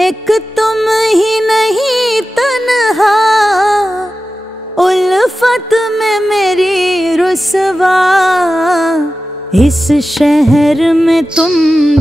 एक तुम ही नहीं तन्हा। उल्फत में मेरी रुसवा। इस शहर में तुम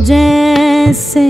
जैसे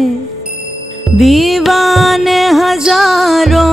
दीवाने हज़ारों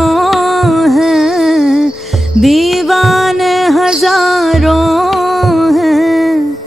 हैं। दीवाने हज़ारों हैं।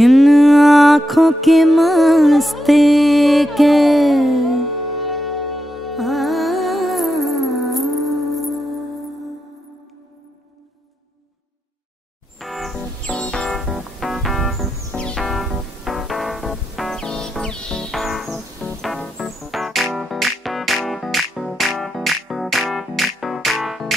इन आँखों की मस्ती के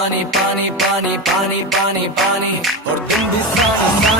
पानी पानी पानी पानी पानी पानी और तुम भी सानी सानी सानी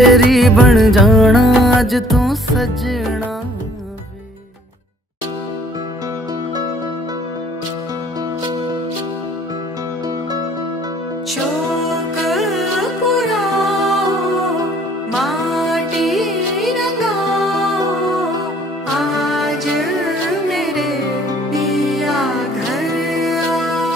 ਤੇਰੀ ਬਣ ਜਾਣਾ ਅੱਜ ਤੂੰ ਸਜਣਾ।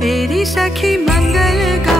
तेरी सखी मंगल गाओ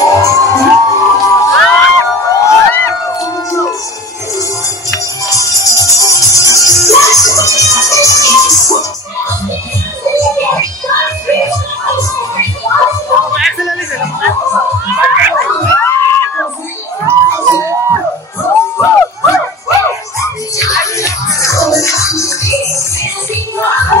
Yeah.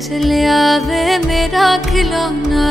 चले आवे मेरा खिलौना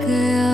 गया।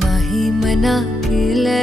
माही मना के ले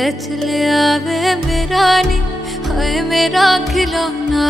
मेरा नी, हाय मेरा खिलौना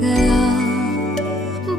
गया।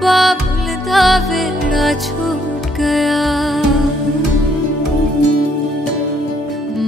बाबुल दा वेड़ा छूट गया।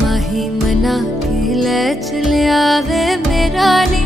माही मना के ले आवे मेरा नी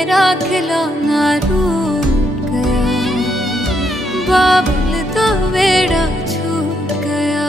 मेरा खिलौना रूठ गया। बाबुल तो बेड़ा छूट गया।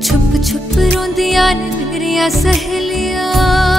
छुप छुप रोंदियाँ ने मेरियाँ सहेलियाँ।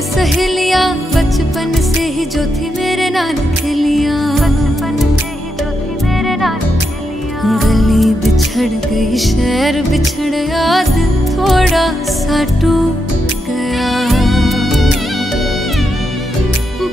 सहेलियाँ सहेलियाँ बचपन से ही जो थी मेरे नाल खेलिया बचपन से ही जो थी मेरे नाल खेलिया गली बिछड़ गई शहर बिछड़ याद थोड़ा सा टूट गया।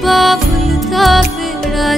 बाबुल था बेड़ा